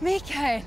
Mikael.